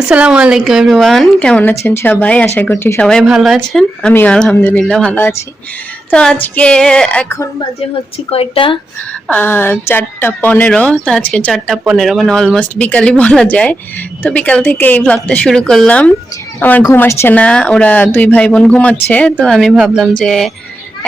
আসসালামু আলাইকুম এভরিওয়ান, কেমন আছেন সবাই? আশা করছি সবাই ভালো আছেন। আমি আলহামদুলিল্লাহ ভালো আছি। তো আজকে এখন বাজে হচ্ছে কয়টা? চারটা পনেরো। তো আজকে চারটা পনেরো মানে অলমোস্ট বিকালই বলা যায়। তো বিকাল থেকে এই ব্লগটা শুরু করলাম। আমার ঘুম আসছে না, ওরা দুই ভাই বোন ঘুমাচ্ছে। তো আমি ভাবলাম যে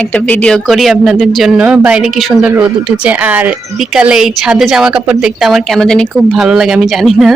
একটা ভিডিও করি আপনাদের জন্য। বাইরে কি সুন্দর রোদ উঠেছে। আর বিকালে এই ছাদে জামা কাপড় দেখতে আমার কেন জানি খুব ভালো লাগে, আমি জানি না।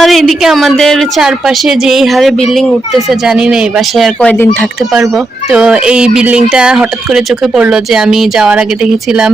আর এদিকে আমাদের চারপাশে যে এই হারে বিল্ডিং উঠতেছে, জানি না, এই বাসায় আর কয়দিন থাকতে পারব। তো এই বিল্ডিংটা হঠাৎ করে চোখে পড়ল যে আমি যাওয়ার আগে দেখেছিলাম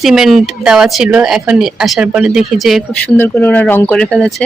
সিমেন্ট দেওয়া ছিল। এখন আসার পরে দেখি যে খুব সুন্দর করে ওরা রং করে ফেলেছে।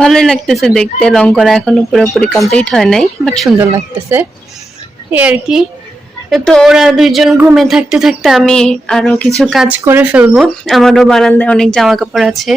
ভালোই লাগতেছে দেখতে, রং করা এখনও পুরোপুরি কমপ্লিট হয় নাই বাট সুন্দর লাগতেছে। এই আর কি। তো ওরা দুইজন ঘুমে থাকতে থাকতে আমি আরও কিছু কাজ করে ফেলব। আমারও বারান্দায় অনেক জামা কাপড় আছে।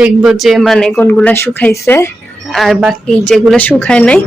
দেখব যে মানে কোনগুলা শুকাইছে। আর বাকি যেগুলো শুকায় নাই,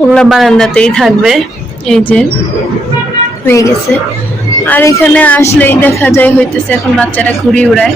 ওগুলো বারান্দাতেই থাকবে। এই যে, হয়ে গেছে। আর এখানে আসলেই দেখা যায় হইতেছে, এখন বাচ্চারা ঘুড়ি উড়ায়।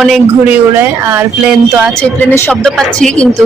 অনেক ঘুড়ি উড়ায়, আর প্লেন তো আছে। প্লেনের শব্দ পাচ্ছি, কিন্তু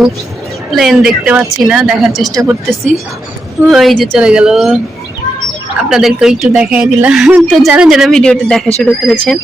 প্লেন দেখতে পাচ্ছি না, দেখার চেষ্টা করতেছি। ওই যে চলে গেল। আপনাদেরকে একটু দেখাই দিলাম। তো যারা যারা ভিডিওটি দেখা শুরু করেছেন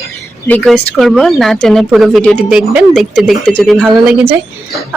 রিকোয়েস্ট করব না টেনে পুরো ভিডিওটি দেখবেন, দেখতে দেখতে যদি ভালো লেগে যায়,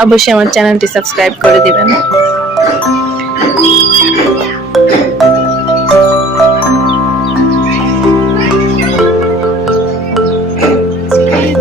অবশ্যই আমার চ্যানেলটি সাবস্ক্রাইব করে দিবেন।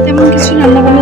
তেমন কিছু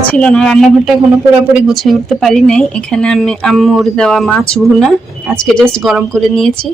ছিল না। রান্নাঘরটা এখনও পুরোপুরি গুছিয়ে উঠতে পারি নাই। এখানে আমি আম্মুর দেওয়া মাছ ভুনা আজকে জাস্ট গরম করে নিয়েছি।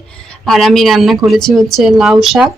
আর আমি রান্না করেছি হচ্ছে লাউ শাক।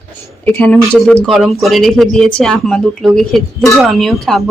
এখানে হচ্ছে দুধ গরম করে রেখে দিয়েছি। আহমাদ উঠলোকে খেতে দেবো আমিও খাব।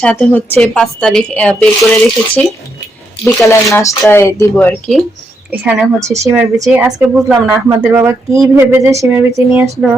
সাথে হচ্ছে পাস্তা রেখে আহ, বের করে রেখেছি। বিকালের নাস্তায় দিব আর কি। এখানে হচ্ছে সিমের বিচি। আজকে বুঝলাম না আহমাদের বাবা কি ভেবে যে সিমের বিচি নিয়ে আসলো।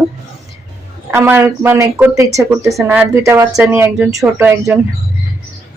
আমার মানে করতে ইচ্ছা করতেছে না। আর দুইটা বাচ্চা নিয়ে একজন ছোট একজন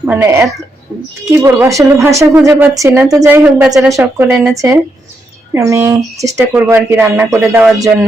মানে কি বলব? আসলে ভাষা খুঁজে পাচ্ছি না। তো যাই হোক বেচারা শখ করে এনেছে। আমি চেষ্টা করব আর কি রান্না করে দেওয়ার জন্য।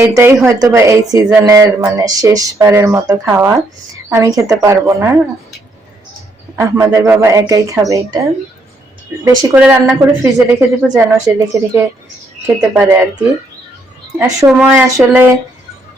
এইটাই হয়তো বা এই সিজনের মানে শেষবারের মতো খাওয়া। আমি খেতে পারব না। আহমাদের বাবা একাই খাবে এটা। বেশি করে রান্না করে ফ্রিজে রেখে দিব যেন সে রেখে রেখে খেতে পারে আর কি। আর সময় আসলে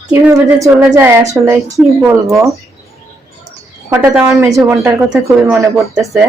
কীভাবে যে চলে যায় আসলে কি বলব? হঠাৎ আমার মেঝো বোনটার কথা খুবই মনে পড়তেছে।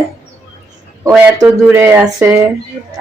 ও এত দূরে আছে,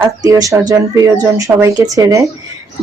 আত্মীয় স্বজন, প্রিয়জন সবাইকে ছেড়ে।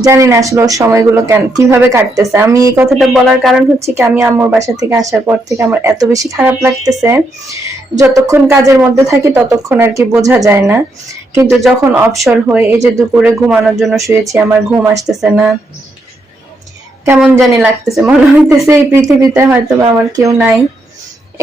জানি না আসলে ওর সময়গুলো কেন, কীভাবে কাটতেছে। আমি এই কথাটা বলার কারণ হচ্ছে কি, আমি আম্মুর বাসা থেকে আসার পর থেকে আমার এত বেশি খারাপ লাগতেছে। যতক্ষণ কাজের মধ্যে থাকি, ততক্ষণ আর কি বোঝা যায় না। কিন্তু যখন অবসর হয় এই যে দুপুরে ঘুমানোর জন্য শুয়েছি, আমার ঘুম আসতেছে না। কেমন জানি লাগতেছে, মনে হইতেছে এই পৃথিবীতে হয়তো আমার কেউ নাই।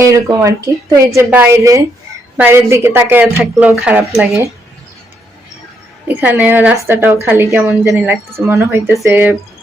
এইরকম আর কি। তো এই যে বাইরে বাইরের দিকে তাকায় থাকলেও খারাপ লাগে। এখানে রাস্তাটাও খালি কেমন জানি লাগতেছে, মনে হইতেছে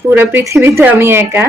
পুরো পৃথিবীতে আমি একা।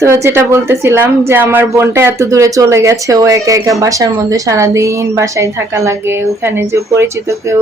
তো যেটা বলতেছিলাম যে আমার বোনটা এত দূরে চলে গেছে, ও একা একা বাসার মধ্যে সারাদিন বাসায় থাকা লাগে, ওখানে যে পরিচিত কেউ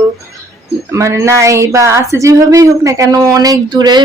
মানে নাই বা আছে যেভাবেই হোক না কেন, অনেক দূরে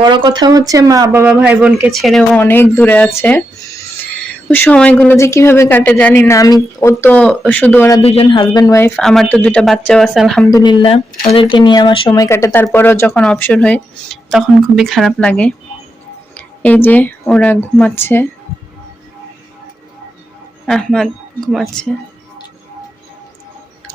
বড় কথা হচ্ছে মা বাবা ভাই বোনকে ছেড়েও অনেক দূরে আছে। সময়গুলো যে কীভাবে কাটে জানি না। আমি, ও তো শুধু ওরা দুজন হাজবেন্ড ওয়াইফ আমার তো দুটা বাচ্চাও আছে, আলহামদুলিল্লাহ। ওদেরকে নিয়ে আমার সময় কাটে, তারপরেও যখন অবসর হয়, তখন খুবই খারাপ লাগে। এই যে ওরা ঘুমাচ্ছে। আহমাদ ঘুমাচ্ছে।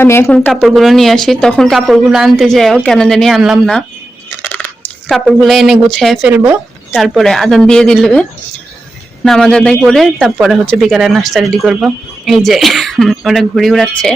আমি এখন কাপড়গুলো নিয়ে আসি। তখন কাপড়গুলো আনতে যাইও, কেন জানি আনলাম না। কাপড়গুলো এনে গুছিয়ে ফেলব। তারপরে আদান দিয়ে দিলে, নামাজ আদায় করে তারপরে হচ্ছে বিকালে নাস্তা রেডি করব। এই যে, ওরা ঘুড়ি উড়াচ্ছে।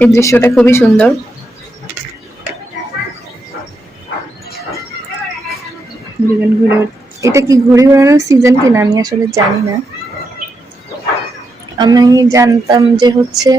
এই দৃশ্যটা খুবই সুন্দর। ঘুরে এটা কি ঘুড়ি উড়ানোর সিজন কিনা? আমি আসলে জানি না। আমি জানতাম যে হচ্ছে,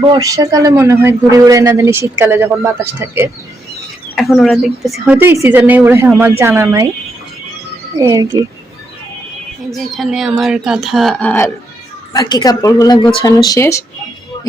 বর্ষাকালে মনে হয় ঘুড়ি উড়ে না জানি শীতকালে যখন বাতাস থাকে। এখন ওরা দেখতেছি। হয়তো এই সিজনে ওরা আমার জানা নাই। এই আর কি। এই যে এখানে আমার কাঁথা আর বাকি কাপড়গুলো গোছানো শেষ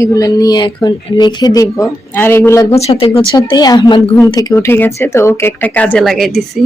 এগুলো নিয়ে এখন রেখে দিব। আর এগুলা গোছাতে গোছাতেই আহমদ ঘুম থেকে উঠে গেছে তো ওকে একটা কাজে লাগাই দিছি।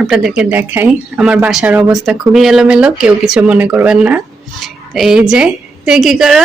আপনাদেরকে দেখাই। আমার বাসার অবস্থা খুবই এলোমেলো কেউ কিছু মনে করবেন না। এই যে তুই কি করো?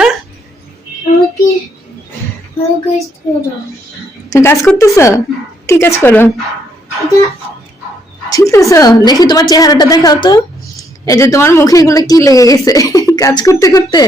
তুমি কাজ করতেছ? কি কাজ করো। ঠিক আছে দেখি তোমার চেহারাটা দেখাও তো। এই যে তোমার মুখে এগুলো কি লেগে গেছে? কাজ করতে করতে।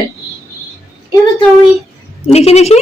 দেখি দেখি।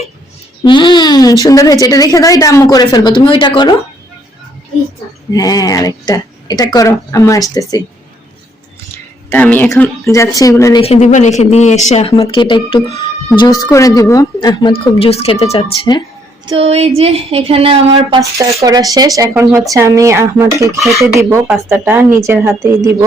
হুম সুন্দর হয়েছে। এটা দেখে দাও এটা আম্মু করে ফেলব। তুমি ওইটা করো। হ্যাঁ আরেকটা। এটা করো আম্মু আসতেছি। তা আমি এখন যাচ্ছি এগুলো রেখে দিব। রেখে দিয়ে এসে আহমদকে এটা একটু জুস করে দিব। আহমদ খুব জুস খেতে চাচ্ছে। তো এই যে এখানে আমার পাস্তা করা শেষ, এখন হচ্ছে আমি আহমদকে খেতে দিব, পাস্তাটা নিজের হাতেই দিব।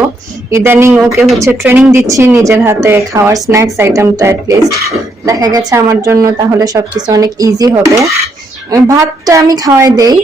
ইদানিং ওকে হচ্ছে ট্রেনিং দিচ্ছি, নিজের হাতে খাওয়ার স্ন্যাক্স আইটেমটা অ্যাটলিস্ট দেখা গেছে আমার জন্য তাহলে সব কিছু অনেক ইজি হবে। ভাতটা আমি খাওয়াই দেই,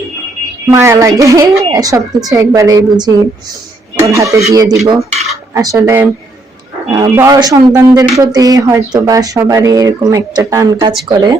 মায়া লাগে সব কিছু একবারেই বুঝি ওর হাতে দিয়ে দিব। আসলে বড় সন্তানদের প্রতি হয়তো বা সবারই এরকম একটা টান কাজ করে।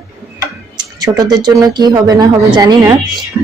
ছোটদের জন্য কি হবে না হবে জানি না।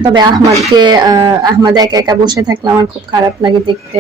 তবে আহমাদকে আহ, আহমাদ একা একা বসে থাকলে আমার খুব খারাপ লাগে দেখতে।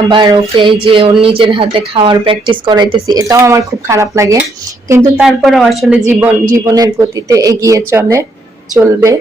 আবার ওকে এই যে ওর নিজের হাতে খাওয়ার প্র্যাকটিস করাইতেছি এটাও আমার খুব খারাপ লাগে। কিন্তু তারপরেও আসলে জীবন জীবনের গতিতে এগিয়ে চলে চলবে।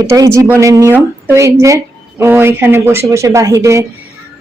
এটাই জীবনের নিয়ম। তো এই যে ও এখানে বসে বসে বাহিরে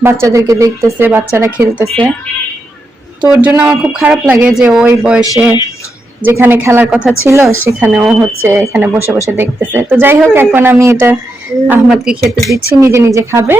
বাচ্চাদেরকে দেখতেছে বাচ্চারা খেলতেছে। তো ওর জন্য আমার খুব খারাপ লাগে যে ওই বয়সে যেখানে খেলার কথা ছিল সেখানে ও হচ্ছে এখানে বসে বসে দেখতেছে। তো যাই হোক, এখন আমি এটা আহমদকে খেতে দিচ্ছি, নিজে নিজে খাবে।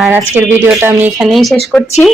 আর আজকের ভিডিওটা আমি এখানেই শেষ করছি।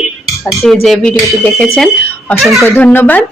যে যে ভিডিওটি দেখেছেন, অসংখ্য ধন্যবাদ।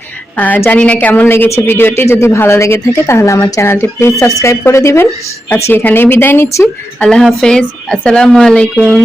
জানি না কেমন লেগেছে ভিডিওটি, যদি ভালো লেগে থাকে তাহলে আমার চ্যানেলটি প্লিজ সাবস্ক্রাইব করে দিবেন। আজকে এখানেই বিদায় নিচ্ছি। আল্লাহ হাফেজ। আসসালামু আলাইকুম।